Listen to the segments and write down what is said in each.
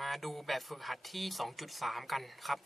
มาดูแบบฝึกหัดที่ 2.3 กันครับ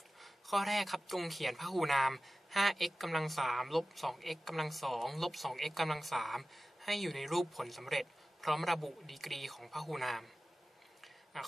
ข้อแรกครับจงเขียนพหูนาม 5x กำลัง3ลบ 2x กำลัง2ลบ 2x กำลัง3ให้อยู่ในรูปผลสำเร็จ พร้อมระบุดีกรีของพหูนาม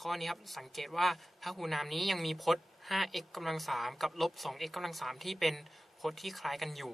ข้อนี้ครับสังเกตว่าพหูนามนี้ยังมีพจน์ 5x กำลัง3กับลบ 2x กำลัง3ที่เป็นพจน์ที่คล้ายกันอยู่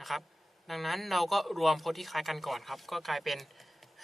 นะครับ ดังนั้นเราก็รวมพจน์ที่คล้ายกันก่อนครับ ก็กลายเป็น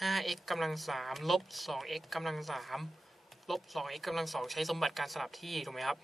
5x กำลัง3ลบ 2x กำลัง3 ลบ 2x กำลัง2ใช้สมบัติการสลับที่ถูกไหมครับ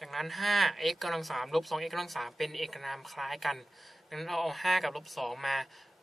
จากนั้น 5x กำลัง3ลบ 2x กำลัง3เป็นเอกนามคล้ายกันดังนั้นเราเอา 5 กับลบ2มา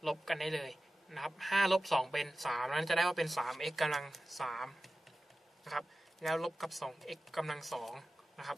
ลบกันได้เลยนะครับ5ลบ2เป็น3นั้นจะได้ว่าเป็น 3x กำลัง3นะครับ แล้วลบกับ 2x กำลัง2นะครับ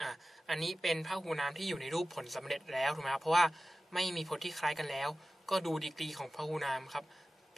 อะอันนี้เป็นพหูนามที่อยู่ในรูปผลสำเร็จแล้วถูกไหมครับเพราะว่าไม่มีพจน์ที่คล้ายกันแล้ว ก็ดูดีกรีของพหูนามครับ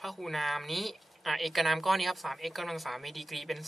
พหูนามนี้ อะเอกนามก้อนนี้ครับ 3x กำลัง3มีดีกรีเป็น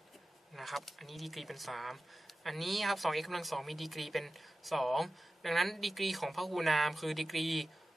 3นะครับ อันนี้ดีกรีเป็น3อันนี้ครับ 2x กำลัง2มีดีกรีเป็น2ดังนั้นดีกรีของพหูนามคือดีกรี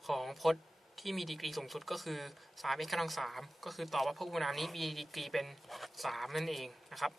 ของพจน์ที่มีดีกรีสูงสุดก็คือ 3x กำลัง 3 ก็คือตอบว่าพหูนามนี้มีดีกรีเป็น 3 นั่นเองนะครับ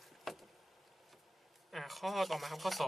อ่าข้อต่อมาครับข้อ 2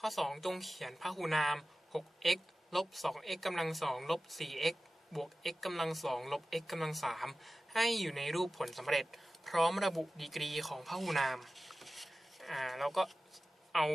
ข้อ 2 จงเขียนพหูนาม 6x ลบ 2x กำลัง2ลบ 4x บวก x กำลัง2ลบ x กำลัง3ให้อยู่ในรูปผลสำเร็จ พร้อมระบุดีกรีของพหูนาม อ่าเราก็เอา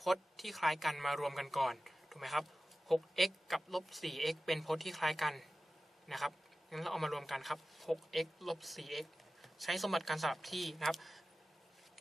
พจน์ที่คล้ายกันมารวมกันก่อน ถูกไหมครับ 6x กับลบ 4x เป็นพจน์ที่คล้ายกันนะครับงั้นเราเอามารวมกันครับ 6x ลบ 4x ใช้สมบัติการสลับที่นะครับ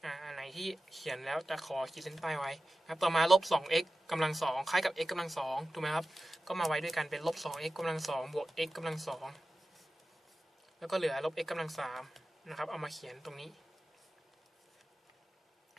อ่าอันไหนที่เขียนแล้วจะขอขีดเส้นใต้ไว้นะครับต่อมาลบ 2x กำลัง2คล้ายกับ x กำลัง2ถูกไหมครับก็มาไว้ด้วยกันเป็นลบ 2x กำลัง2บวก x กำลัง2แล้วก็เหลือลบ x กำลัง3นะครับเอามาเขียนตรงนี้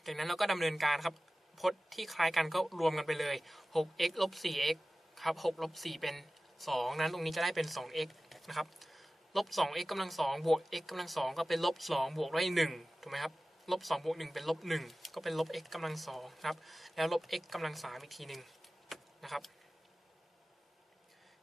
จากนั้นเราก็ดำเนินการครับพจน์ที่คล้ายกันก็รวมกันไปเลย 6x ลบ 4x ครับ6ลบ 4 เป็น 2 นั้นตรงนี้จะได้เป็น 2x นะครับ ลบ 2x กำลัง 2 บวก x กำลัง 2 ก็เป็นลบ 2 บวกด้วย1ถูกไหมครับ ลบ2บวก1เป็นลบ1ก็เป็นลบ x กำลัง2ครับ แล้วลบ x กำลัง3อีกทีหนึ่งนะครับ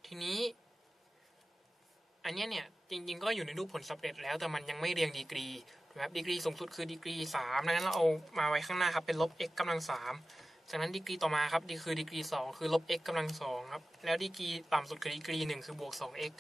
ทีนี้ อันเนี้ยเนี่ย จริง ๆ ก็อยู่ในรูปผลสำเร็จแล้วแต่มันยังไม่เรียงดีกรีถูกไหมครับดีกรีสูงสุดคือดีกรี3ดังนั้นเราเอามาไว้ข้างหน้าครับ เป็นลบ x กำลัง3จากนั้นดีกรีต่อมาครับดีคือดีกรี2คือลบ x กำลัง2ครับ แล้วดีกรีต่ำสุดคือดีกรี1คือบวก 2x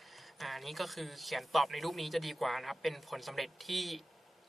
อ่านี้ก็คือเขียนตอบในรูปนี้จะดีกว่านะครับ เป็นผลสำเร็จที่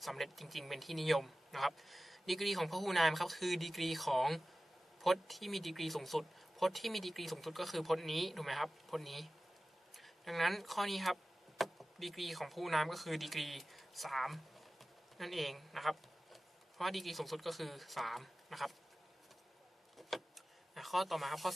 สำเร็จจริง ๆ เป็นที่นิยมนะครับ ดีกรีของพหูนามครับคือดีกรีของพจน์ที่มีดีกรีสูงสุด พจน์ที่มีดีกรีสูงสุดก็คือพจน์นี้ถูกไหมครับพจน์นี้ ดังนั้นข้อนี้ครับดีกรีของพหูนามก็คือดีกรี 3 นั่นเองนะครับ เพราะว่าดีกรีสูงสุดก็คือ 3 นะครับข้อต่อมาครับข้อ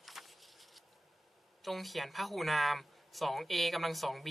3 จงเขียนพหูนาม 2a กำลัง 2b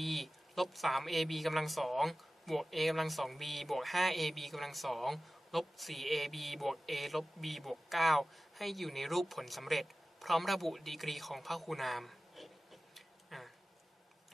ลบ 3ab กำลัง2 บวก a กำลัง 2b บวก 5ab กำลัง 2 ลบ 4ab บวก a ลบ b บวก 9 ให้อยู่ในรูปผลสำเร็จ พร้อมระบุดีกรีของพหูนาม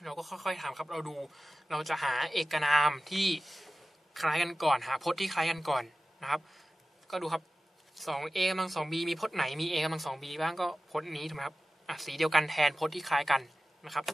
เราก็ค่อยๆถามครับ เราดู เราจะหาเอกนามที่คล้ายกันก่อน หาพจน์ที่คล้ายกันก่อนนะครับ ก็ดูครับ 2a กำลัง 2b มีพจน์ไหน มี a กำลัง 2b บ้างก็พจน์นี้ถูกไหมครับ อะ สีเดียวกันแทนพจน์ที่คล้ายกันนะครับ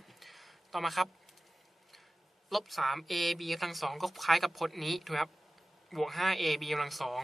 ต่อมาครับ ลบ3 a b กำลังสองก็คล้ายกับพจน์นี้ถูกไหมครับบวก5 a b กำลังสอง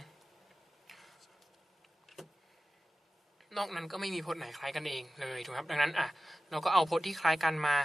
นอกนั้นก็ไม่มีพจน์ไหนคล้ายกันเองเลยถูกไหมครับ ดังนั้นอะเราก็เอาพจน์ที่คล้ายกันมา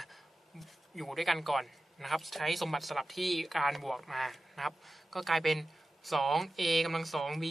อยู่ด้วยกันก่อนนะครับ ใช้สมบัติสลับที่การบวกมานะครับ ก็กลายเป็น 2 a กำลังสอง b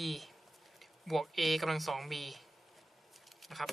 บวก a กำลังสอง b นะครับ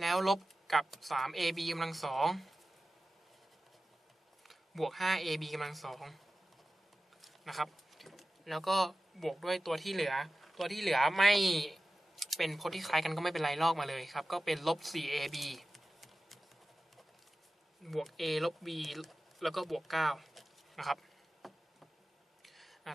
แล้วลบกับ 3 ab กำลังสอง บวก 5 ab กำลังสองนะครับ แล้วก็บวกด้วยตัวที่เหลือ ตัวที่เหลือไม่เป็นพจน์ที่คล้ายกันก็ไม่เป็นไรลอกมาเลยครับ ก็เป็นลบ 4 ab บวก a ลบ b แล้วก็บวก 9 นะครับ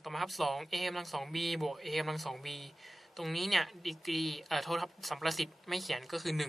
ต่อมาครับ 2 a กำลัง 2b บวก a กำลัง 2b ตรงนี้เนี่ยดีกรีเอ่อโทษครับสัมประสิทธิ์ไม่เขียนก็คือ 1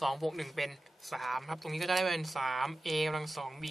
2บวก1เป็น 3 ครับ ตรงนี้ก็จะได้เป็น 3 a กำลัง 2b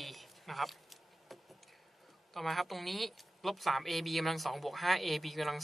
นะครับ ต่อมาครับตรงนี้ลบ3 ab กำลัง2บวก5 ab กำลัง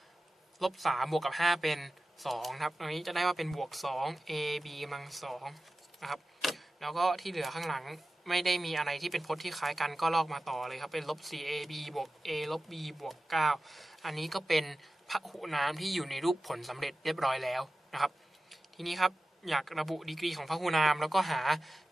2ลบ3บวกกับ 5 เป็น2ครับ ตรงนี้จะได้ว่าเป็นบวก2 ab กำลัง2นะครับ แล้วก็ที่เหลือข้างหลังไม่ได้มีอะไรที่เป็นพจน์ที่คล้ายกันก็ลอกมาต่อเลยครับ เป็นลบ 4ab บวก a ลบ b บวก 9 อันนี้ก็เป็นพหุน้ำที่อยู่ในรูปผลสำเร็จเรียบร้อยแล้วนะครับ ทีนี้ครับอยากระบุดีกรีของพหุนาม แล้วก็หา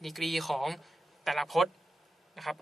ดีกรีของแต่ละพจน์นะครับ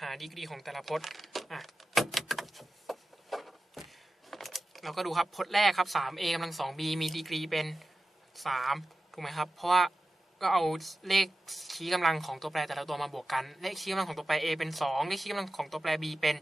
หาดีกรีของแต่ละพจน์อะเราก็ดูครับพจน์แรกครับ 3a กำลัง 2b มีดีกรีเป็น 3 ถูกไหมครับ เพราะว่าก็เอาเลขชี้กำลังของตัวแปรแต่ละตัวมาบวกกัน เลขชี้กำลังของตัวแปร a เป็น 2 เลขชี้กำลังของตัวแปร b เป็น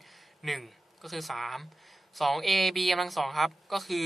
1 ก็คือ 3 2a b กำลัง 2 ครับ ก็คือ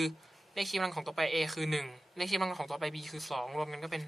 เลขชี้กำลังของตัวแปร a คือ 1 เลขชี้กำลังของตัวแปร b คือ 2 รวมกันก็เป็น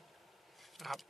3นะครับ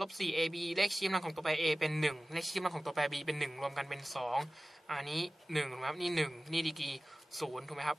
ลบ 4ab เลขชี้กำลังของตัวแปร a เป็น 1 เลขชี้กำลังของตัวแปร b เป็น 1 รวมกันเป็น 2 อันนี้1ถูกไหมครับนี่ 1 นี่ดีกรี0ถูกไหมครับ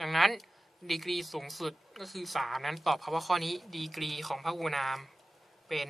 ดังนั้นดีกรีสูงสุดก็คือ 3 นั้นตอบครับว่าข้อนี้ดีกรีของพหูนามเป็น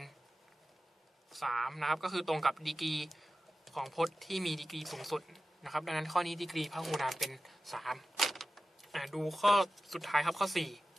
3นะครับก็คือตรงกับดีกรีของพจน์ที่มีดีกรีสูงสุดนะครับดังนั้นข้อนี้ดีกรีพหูนามเป็น3ดูข้อสุดท้ายครับข้อ 4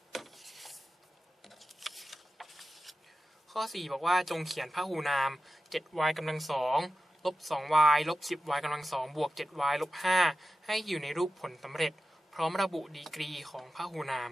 ข้อ 4 บอกว่าจงเขียนพหูนาม 7y กำลังสองลบ 2y ลบ 10y กำลังสองบวก 7y ลบ 5 ให้อยู่ในรูปผลสำเร็จ พร้อมระบุดีกรีของพหูนาม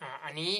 อ่าอันนี้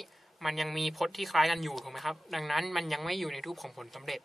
มันยังมีพจน์ที่คล้ายกันอยู่ถูกไหมครับ ดังนั้นมันยังไม่อยู่ในรูปของผลสำเร็จ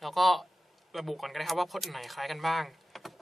แล้วก็ระบุก่อนก็ได้ครับว่าพจน์ไหนคล้ายกันบ้าง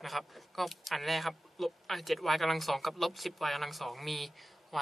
นะครับ ก็อันแรกครับลบเจ็ด y กำลังสองกับลบ 10y กำลังสองมี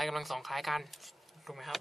y กำลังสองคล้ายกันถูกไหมครับ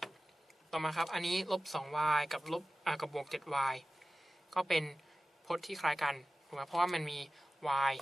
ต่อมาครับ อันนี้ลบ 2y กับลบกับบวก 7y ก็เป็นพจน์ที่คล้ายกันถูกไหมเพราะว่ามันมี y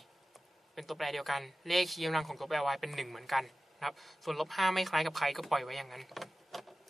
เป็นตัวแปรเดียวกัน เลขชี้กำลังของตัวแปร y เป็น 1 เหมือนกันนะครับ ส่วนลบ 5 ไม่คล้ายกับใครก็ปล่อยไว้อย่างนั้น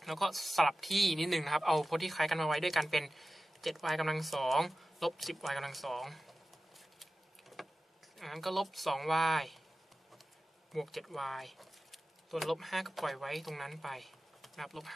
แล้วก็สลับที่นิดนึงนะครับ เอาพจน์ที่คล้ายกันมาไว้ด้วยกันเป็น 7y กำลัง2ลบ 10y กำลัง2อันนั้นก็ลบ 2y บวก 7y ส่วนลบ 5 ก็ปล่อยไว้ตรงนั้นไปนะครับลบ 5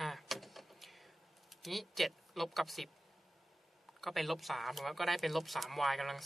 นี้7ลบกับ10ก็เป็นลบ3ถูกไหมก็ได้เป็นลบ 3y กำลัง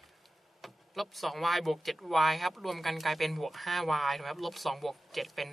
2ลบ 2y บวก 7y ครับ รวมกันกลายเป็นบวก 5y ถูกไหมครับลบ2บวก7เป็น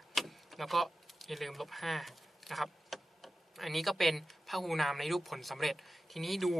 5แล้วก็อย่าลืมลบ5นะครับ อันนี้ก็เป็นพหูนามในรูปผลสำเร็จ ทีนี้ดู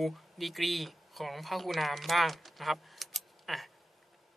ดีกรีของพหูนามบ้างนะครับอะ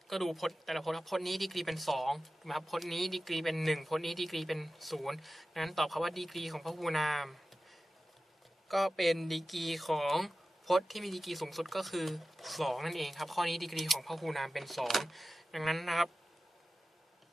ก็ดูพจน์แต่ละพจน์พจน์นี้ดีกรีเป็น2ถูกไหมครับพจน์นี้ดีกรีเป็น 1พจน์นี้ดีกรีเป็น0นั้นตอบคำว่าดีกรีของพหูนาม ก็เป็นดีกรีของพจน์ที่มีดีกรีสูงสุดก็คือ 2 นั่นเองครับ ข้อนี้ดีกรีของพหูนามเป็น 2 ดังนั้นนะครับ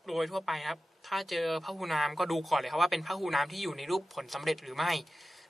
โดยทั่วไปครับ ถ้าเจอพหูนามก็ดูก่อนเลยครับว่าเป็นพหูนามที่อยู่ในรูปผลสำเร็จหรือไม่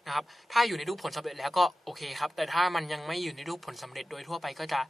นะครับ ถ้าอยู่ในรูปผลสำเร็จแล้วก็โอเคครับ แต่ถ้ามันยังไม่อยู่ในรูปผลสำเร็จโดยทั่วไปก็จะ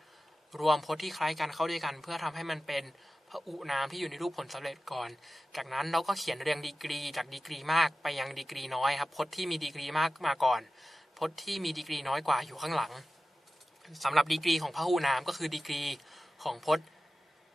รวมพจน์ที่คล้ายกันเข้าด้วยกัน เพื่อทำให้มันเป็น พหูนาที่อยู่ในรูปผลสำเร็จก่อน จากนั้นเราก็เขียนเรียงดีกรี จากดีกรีมากไปยังดีกรีน้อยครับพจน์ที่มีดีกรีมากมาก่อนพจน์ที่มีดีกรีน้อยกว่าอยู่ข้างหลังสำหรับดีกรีของพหูนามก็คือดีกรีของพจน์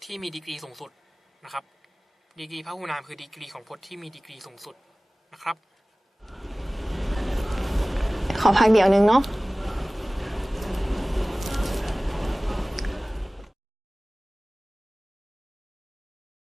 ที่มีดีกรีสูงสุดนะครับ ดีกรีพหูนามคือดีกรีของพจน์ที่มีดีกรีสูงสุดนะครับ ขอพักเดี๋ยวนึงเนาะ